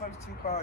It's too bad.